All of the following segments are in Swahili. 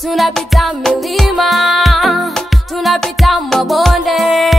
Tunapita milima, tunapita mabonde,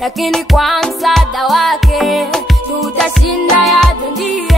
lakini kwa msaada wake tutashinda ya dunia.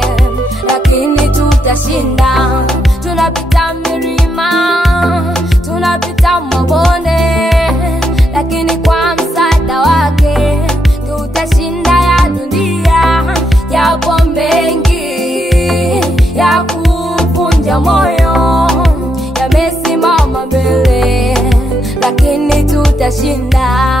lakini tutashinda.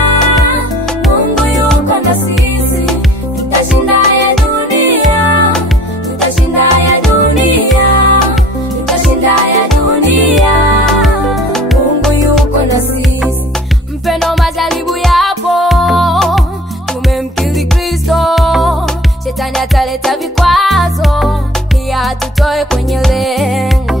Shetani ataleta vikwazo ya tutoe kwenye lengo.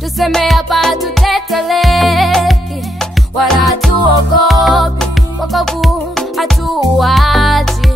Tuseme hapa tuteteleki, wala hatuogopi, wokovu hatuuachi.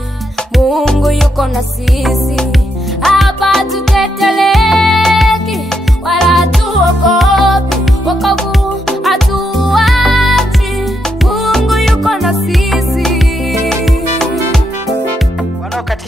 Mungu yuko na sisi,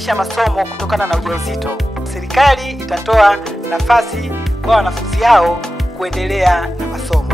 wanaokatisha masomo kutokana na ujauzito, serikali itatoa nafasi kwa wanafunzi hao kuendelea na masomo.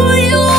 for you.